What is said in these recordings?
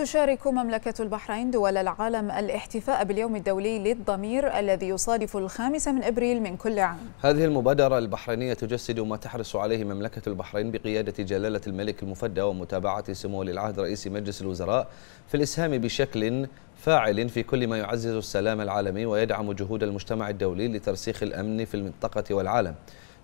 تشارك مملكة البحرين دول العالم الاحتفاء باليوم الدولي للضمير الذي يصادف الخامس من إبريل من كل عام. هذه المبادرة البحرينية تجسد ما تحرص عليه مملكة البحرين بقيادة جلالة الملك المفدى ومتابعة سمو ولي العهد رئيس مجلس الوزراء في الإسهام بشكل فاعل في كل ما يعزز السلام العالمي ويدعم جهود المجتمع الدولي لترسيخ الأمن في المنطقة والعالم.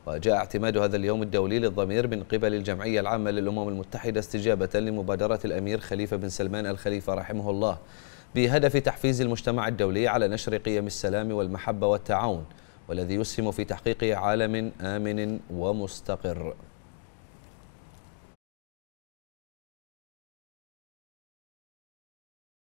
وجاء اعتماد هذا اليوم الدولي للضمير من قبل الجمعية العامة للأمم المتحدة استجابة لمبادرة الأمير خليفة بن سلمان الخليفة رحمه الله بهدف تحفيز المجتمع الدولي على نشر قيم السلام والمحبة والتعاون والذي يسهم في تحقيق عالم آمن ومستقر.